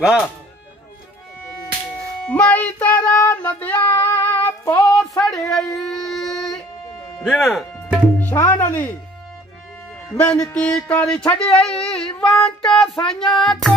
ਵਾਹ। ਮਾਈ ਤੇਰਾ ਲਦਿਆ ਪੋਸੜਈ ਜਿਵੇਂ ਸ਼ਾਨ ਅਲੀ ਮੈਂ ਕੀ ਕਰ ਛੱਡਈ ਵਾਂਕਾ ਸਾਈਆਂ ਕੋ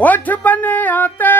ਉਠ ਬਨਿਆ ਤੇ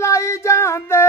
ਲਾਈ ਜਾਂਦੇ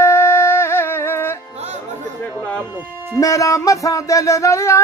ਮੇਰਾ ਮਸਾਂ ਦਿਲ ਰਲਿਆ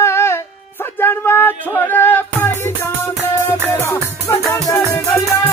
ਸੱਜਣ ਵਾ ਛੋੜੇ ਪਾਈ ਜਾਂਦੇ ਮੇਰਾ ਮਸਾਂ ਦਿਲ ਰਲਿਆ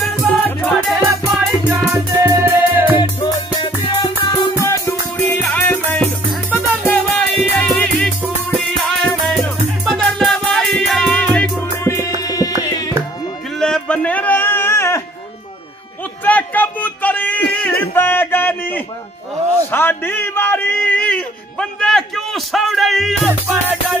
ਸਾਡੀ ਮਾਰੀ ਬੰਦੇ ਕਿਉਂ ਸੌੜਈ? ਓ ਪੈਗਲ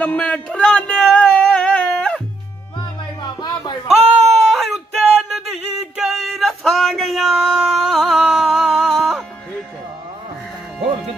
ਲਮੇਟਰਾਂ ਨੇ ਵਾਹ ਭਾਈ ਵਾਹ ਵਾਹ ਭਾਈ ਵਾਹ ਓਏ ਉੱਤੇ ਨਦੀ ਕਈ ਰਸਾਂ ਗਈਆਂ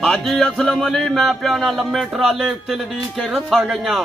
ਹਾਜੀ ਅਸਲਮ ਅਲੀ ਮੈਂ ਪਿਆਣਾ ਲੰਮੇ ਟਰਾਲੇ ਉੱਤੇ ਲਦੀ ਕੇ ਰਸਾਂ ਗਈਆਂ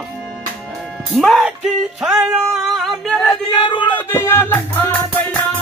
ਮੈਂ ਕੀ ਛਾਇਆ ਮੇਰੇ ਦੀਆਂ ਰੁਲਦੀਆਂ ਲੱਖਾਂ ਪਈਆਂ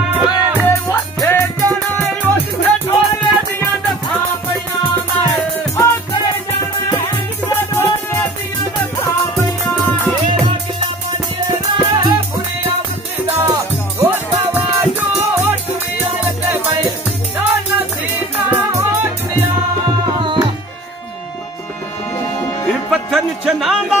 मथन छनाना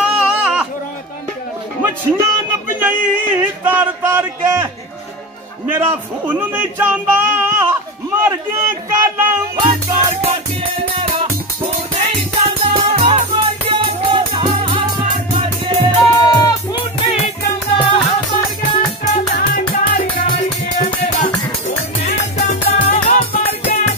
मछियाँ नपई तार तार के। मेरा फ़ोन नहीं चाहता मर गया काला।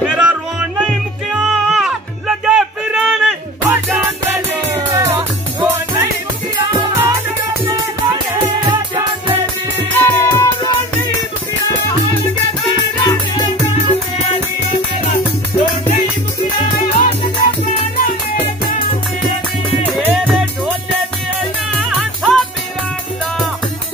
Get up!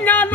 No.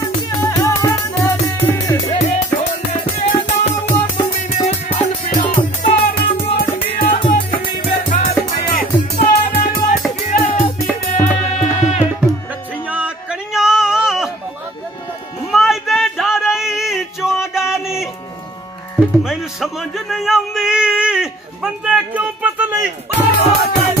समझ नहीं आती बंदे क्यों पतले?